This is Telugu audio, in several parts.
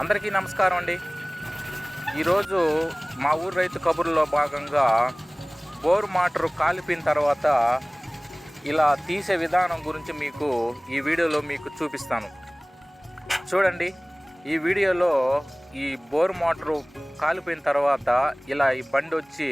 అందరికీ నమస్కారం అండి. ఈరోజు మా ఊరు రైతు కబుర్లో భాగంగా బోర్ మోటార్ కాలిపోయిన తర్వాత ఇలా తీసే విధానం గురించి మీకు ఈ వీడియోలో మీకు చూపిస్తాను. చూడండి ఈ వీడియోలో ఈ బోర్ మోటారు కాలిపోయిన తర్వాత ఇలా ఈ బండి వచ్చి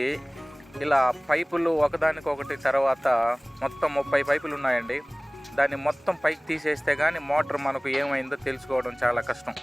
ఇలా పైపులు ఒకదానికొకటి తర్వాత మొత్తం ముప్పై పైపులు ఉన్నాయండి. దాన్ని మొత్తం పైకి తీసేస్తే కానీ మోటార్ మనకు ఏమైందో తెలుసుకోవడం చాలా కష్టం.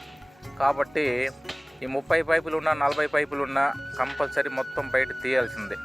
కాబట్టి ఈ ముప్పై పైపులు ఉన్నా నలభై పైపులు ఉన్నా కంపల్సరీ మొత్తం బయట తీయాల్సిందే.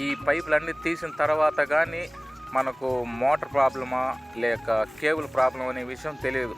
ఈ పైపులన్నీ తీసిన తర్వాత కానీ మనకు మోటార్ ప్రాబ్లమా లేక కేబుల్ ప్రాబ్లం అనే విషయం తెలియదు.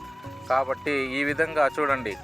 కాబట్టి ఈ విధంగా చూడండి.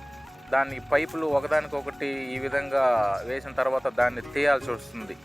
దాన్ని పైపులు ఒకదానికొకటి ఈ విధంగా వేసిన తర్వాత దాన్ని తీయాల్సి వస్తుంది.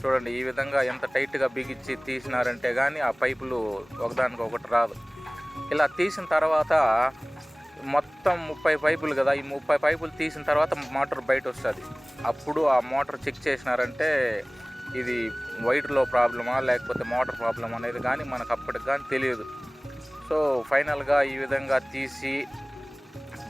చూడండి ఈ విధంగా ఎంత టైట్గా బిగించి తీసినారంటే కానీ ఆ పైపులు ఒకదానికొకటి రాదు. ఇలా తీసిన తర్వాత మొత్తం ముప్పై పైపులు కదా ఈ ముప్పై పైపులు తీసిన తర్వాత మోటార్ బయట వస్తుంది అప్పుడు ఆ మోటార్ చెక్ చేసినారంటే ఇది వైర్లో ప్రాబ్లమా లేకపోతే మోటార్ ప్రాబ్లం అనేది కానీ మనకు అప్పటికి కానీ తెలియదు. సో ఫైనల్గా ఈ విధంగా తీసి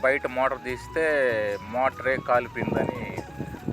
బయట మోటార్ తీస్తే మోటరే కాలిపోయిందని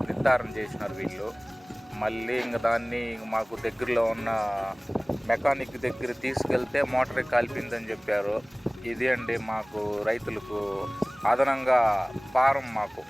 నిర్ధారణ చేసినారు వీళ్ళు. మళ్ళీ ఇంక దాన్ని ఇంక మాకు దగ్గరలో ఉన్న మెకానిక్ దగ్గర తీసుకెళ్తే మోటరే కాలిపోయిందని చెప్పారు. ఇది అండి మాకు రైతులకు అదనంగా భారం మాకు.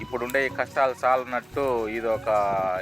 ఇప్పుడుండే ఈ కష్టాలు చాలనట్టు ఇది ఒక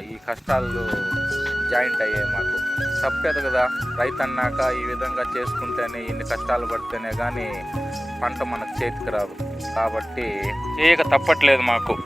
ఈ కష్టాలు జాయింట్ అయ్యాయి మాకు. తప్పేది కదా రైతు అన్నాక ఈ విధంగా చేసుకుంటేనే ఇన్ని కష్టాలు పడితేనే కానీ పంట మనకు చేతికి రాదు. కాబట్టి చేయక తప్పట్లేదు మాకు.